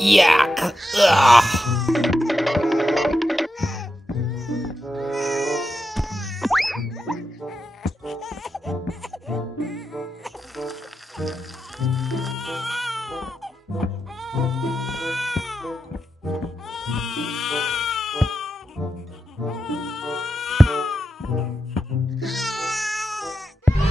Yuck! Ugh.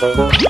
Thank.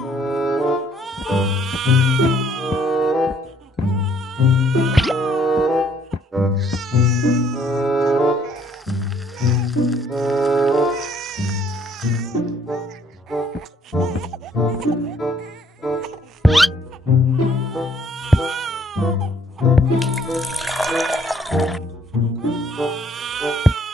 Hi,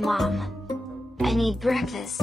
Mom. I need breakfast.